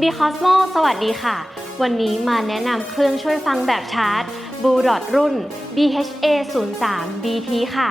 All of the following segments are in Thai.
b c o s m o สวัสดีค่ะ วันนี้มาแนะนำเครื่องช่วยฟังแบบชาร์จ Blue Dot รุ่น BHA 0 3 BT ค่ะ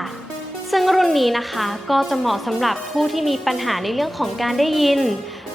ซึ่งรุ่นนี้นะคะก็จะเหมาะสำหรับผู้ที่มีปัญหาในเรื่องของการได้ยิน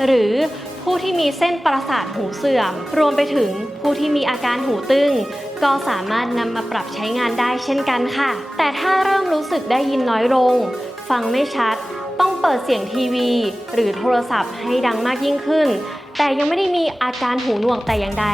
หรือผู้ที่มีเส้นประสาทหูเสื่อม รวมไปถึงผู้ที่มีอาการหูตึง ก็สามารถนำมาปรับใช้งานได้เช่นกันค่ะ แต่ถ้าเริ่มรู้สึกได้ยินน้อยลง ฟังไม่ชัด ต้องเปิดเสียงทีวี หรือโทรศัพท์ให้ดังมากยิ่งขึ้น แต่ยังไม่ได้มีอาการหูหนวกแต่อย่างใด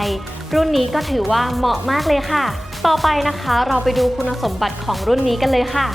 รุ่นนี้ก็ถือว่าเหมาะมากเลยค่ะ ต่อไปนะคะเราไปดูคุณสมบัติของรุ่นนี้กันเลยค่ะ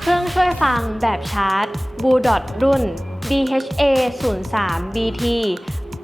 เครื่องช่วยฟังแบบชาร์จ b l u Dot รุ่น BHA 0 3 BT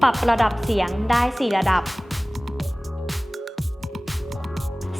ปรับระดับเสียงได้ 4 ระดับ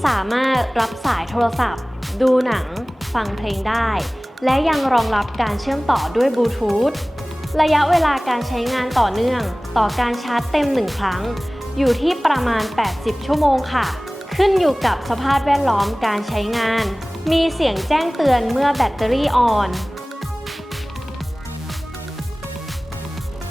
สามารถรับสายโทรศัพท์ ดูหนัง ฟังเพลงได้ และยังรองรับการเชื่อมต่อด้วยบลูทูธ ระยะเวลาการใช้งานต่อเนื่อง ต่อการชาร์จเต็ม 1 ครั้ง อยู่ที่ประมาณ 80 ชั่วโมงค่ะ ขึ้นอยู่กับสภาพแวดล้อมการใช้งาน มีเสียงแจ้งเตือนเมื่อแบตเตอรี่อ่อน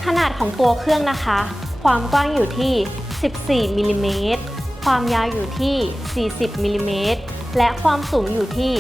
ขนาดของตัวเครื่องนะคะ ความกว้างอยู่ที่ 14มิลลิเมตร ความยาวอยู่ที่ 40มิลลิเมตร และความสูงอยู่ที่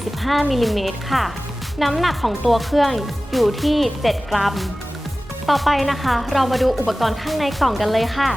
45มิลลิเมตรค่ะ น้ำหนักของตัวเครื่องอยู่ที่ 7 กรัม ต่อไปนะคะ เรามาดูอุปกรณ์ข้างในกล่องกันเลยค่ะ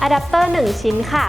อะแดปเตอร์ 1 ชิ้นค่ะ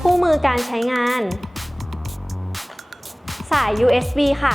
คู่มือการใช้งาน สาย USB ค่ะ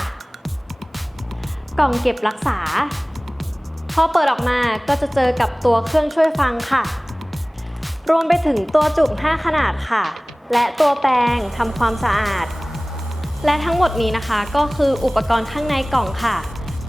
กล่องเก็บรักษา พอเปิดออกมาก็จะเจอกับตัวเครื่องช่วยฟังค่ะ รวมไปถึงตัวจุก 5 ขนาดค่ะ และตัวแปรงทำความสะอาด และทั้งหมดนี้นะคะก็คืออุปกรณ์ข้างในกล่องค่ะ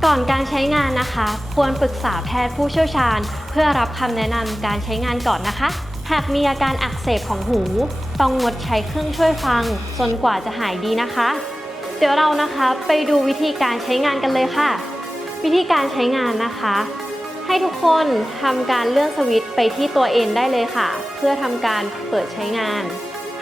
ก่อนการใช้งานนะคะ ควรปรึกษาแพทย์ผู้เชี่ยวชาญ เพื่อรับคำแนะนำการใช้งานก่อนนะคะ หากมีอาการอักเสบของหู ต้องงดใช้เครื่องช่วยฟังจนกว่าจะหายดีนะคะ เดี๋ยวเรานะคะไปดูวิธีการใช้งานกันเลยค่ะ วิธีการใช้งานนะคะ ให้ทุกคนทำการเลื่อนสวิตช์ไปที่ตัว N ได้เลยค่ะ เพื่อทำการเปิดใช้งาน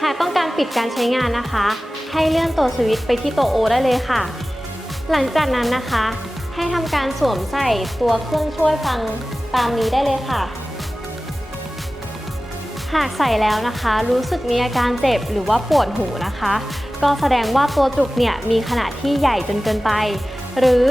หากต้องการปิดการใช้งานนะคะ ให้เลื่อนตัวสวิตช์ไปที่ตัว O ได้เลยค่ะ หลังจากนั้นนะคะ ให้ทำการสวมใส่ตัวเครื่องช่วยฟังตามนี้ได้เลยค่ะ หากใส่แล้วนะคะ รู้สึกมีอาการเจ็บหรือว่าปวดหูนะคะ ก็แสดงว่าตัวจุกเนี่ยมีขนาดที่ใหญ่จนเกินไป หรือ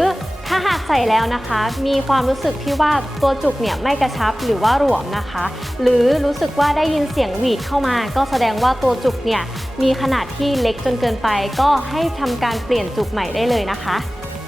ถ้าหากใส่แล้วนะคะ มีความรู้สึกที่ว่าตัวจุกเนี่ยไม่กระชับหรือว่าหลวมนะคะ หรือรู้สึกว่าได้ยินเสียงหวีดเข้ามา ก็แสดงว่าตัวจุกเนี่ยมีขนาดที่เล็กจนเกินไป ก็ให้ทำการเปลี่ยนจุกใหม่ได้เลยนะคะ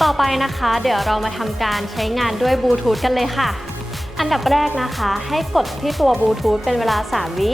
ต่อไปนะคะ เดี๋ยวเรามาทำการใช้งานด้วยบลูทูธกันเลยค่ะ อันดับแรกนะคะ ให้กดที่ตัวบลูทูธเป็นเวลา 3 วิ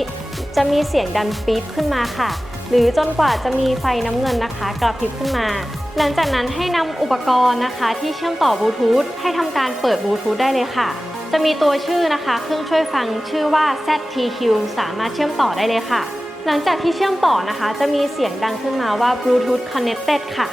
จะมีเสียงดันปี๊บขึ้นมาค่ะ หรือจนกว่าจะมีไฟน้ำเงินนะคะ กระพริบขึ้นมา หลังจากนั้นให้นำอุปกรณ์นะคะที่เชื่อมต่อบลูทูธให้ทำการเปิดบลูทูธได้เลยค่ะ จะมีตัวชื่อนะคะ เครื่องช่วยฟังชื่อว่า ZTQ สามารถเชื่อมต่อได้เลยค่ะ หลังจากที่เชื่อมต่อนะคะ จะมีเสียงดังขึ้นมาว่า Bluetooth Connected ค่ะ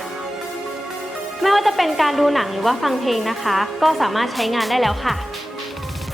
ไม่ว่าจะเป็นการดูหนังหรือว่าฟังเพลงนะคะ ก็สามารถใช้งานได้แล้วค่ะ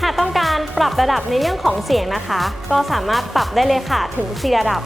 หากต้องการปรับระดับในเรื่องของเสียงนะคะ ก็สามารถปรับได้เลยค่ะถึง 4 ระดับ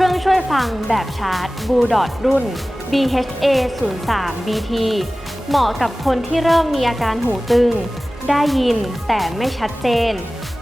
เครื่องช่วยฟังแบบชาร์จ b l u Dot รุ่น BHA 0 3 BT เหมาะกับคนที่เริ่มมีอาการหูตึง ได้ยินแต่ไม่ชัดเจน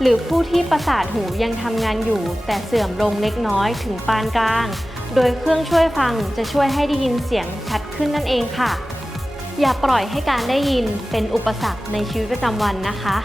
หรือผู้ที่ประสาทหูยังทำงานอยู่ แต่เสื่อมลงเล็กน้อยถึงปานกลาง โดยเครื่องช่วยฟังจะช่วยให้ได้ยินเสียงชัดขึ้นนั่นเองค่ะ อย่าปล่อยให้การได้ยินเป็นอุปสรรคในชีวิตประจำวันนะคะ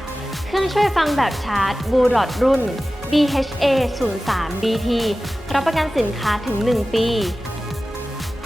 เครื่องช่วยฟังแบบชาร์จ b l u Dot รุ่น BHA 0 3 BT รับประกันสินค้าถึง 1 ปี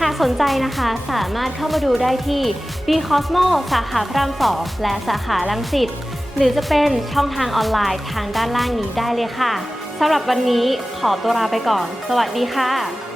หากสนใจนะคะสามารถเข้ามาดูได้ที่ B Cosmo สาขาพระราม 2 และสาขาลังสิตหรือจะเป็นช่องทางออนไลน์ทางด้านล่างนี้ได้เลยค่ะสำหรับวันนี้ขอตัวลาไปก่อน สวัสดีค่ะ